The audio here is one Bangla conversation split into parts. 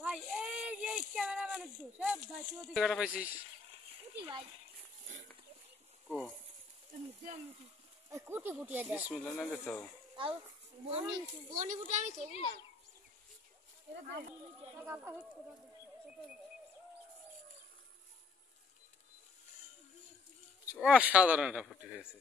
ভাই এই যে ক্যামেরাম্যানের দোষ এ ভাই তুই পাইছিস? উঠি ভাই কো? আমি উঠি। কুটি কুটি দে বিসমিল্লাহ না দিতে আর বনি বনি আমি না। অসাধারণ একটা ফুটি হয়েছে।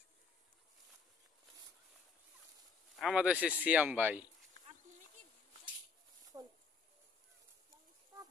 আমাদের সে সিয়াম ভাই।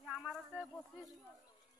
যে আমার হাতে বসিস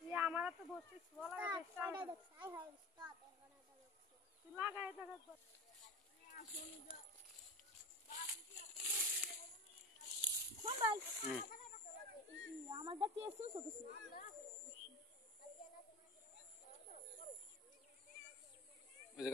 তুই আমার হাতে বসিস বলা লাগাই দেখ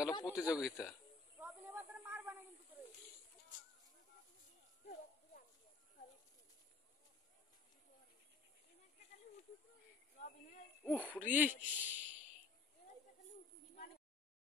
গেল প্রতিযোগিতা। উহ রে